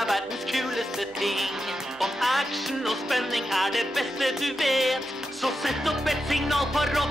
er verdens kuleste ting. Om action og spenning er det beste du vet, så sett opp et signal på oss.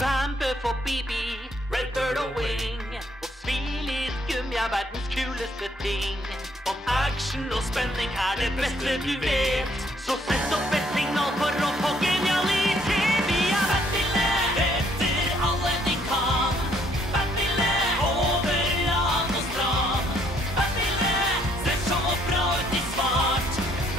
Bambø for BB, Redbird og Wing. Og svi i gummi er verdens kuleste ting. Om action og spenning er det beste du vet. Så sett opp